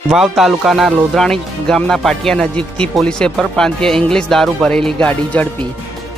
વાવ તાલુકાના લોધરાણી ગામના પાટિયા નજીકથી પોલીસે પરપ્રાંતીય ઇંગ્લિશ દારૂ ભરેલી ગાડી ઝડપી.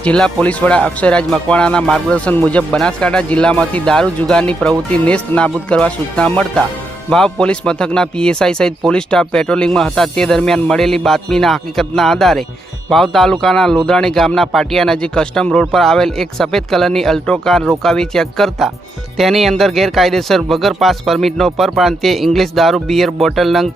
જિલ્લા પોલીસ વડા અક્ષયરાજ મકવાણાના માર્ગદર્શન મુજબ બનાસકાંઠા જિલ્લામાંથી દારૂ જુગારની પ્રવૃત્તિ નેસ્ત નાબૂદ કરવા સૂચના મળતા વાવ પોલીસ મથકના પીએસઆઈ સહિત પોલીસ સ્ટાફ પેટ્રોલિંગમાં હતા. તે દરમિયાન મળેલી બાતમીના હકીકતના આધારે વાવ તાલુકાના લોધરાણી ગામના પાટિયા નજીક કસ્ટમ રોડ પર આવેલ એક સફેદ કલરની અલ્ટો કાર રોકાવી ચેક કરતા તેની અંદર ગેરકાયદેસર વગર પાસ પરમિટનો પરપ્રાંતીય ઇંગ્લિશ દારૂ, બિયર, બોટલ નંગ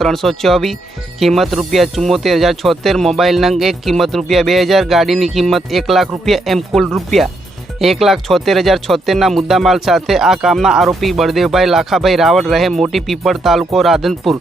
ત્રણસો ચોવીસ, કિંમત રૂપિયા ચુમ્મોતેર હજાર છોતેર, મોબાઈલ નંગ એક, કિંમત રૂપિયા બે હજાર, ગાડીની કિંમત એક લાખ રૂપિયા, એમ કુલ રૂપિયા એક લાખ છોતેર હજાર છોતેરના મુદ્દામાલ સાથે આ કામના આરોપી બળદેવભાઈ લાખાભાઈ રાવળ રહે મોટી પીપળ તાલુકો રાધનપુર.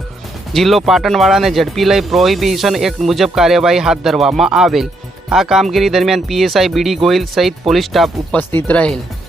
જિલ્લો પાટણવાળાને ઝડપી લઈ પ્રોહિબિશન એક્ટ મુજબ કાર્યવાહી હાથ ધરવામાં આવેલ. આ કામગીરી દરમિયાન પીએસઆઈ બીડી ગોયલ સહિત પોલીસ સ્ટાફ ઉપસ્થિત રહેલ.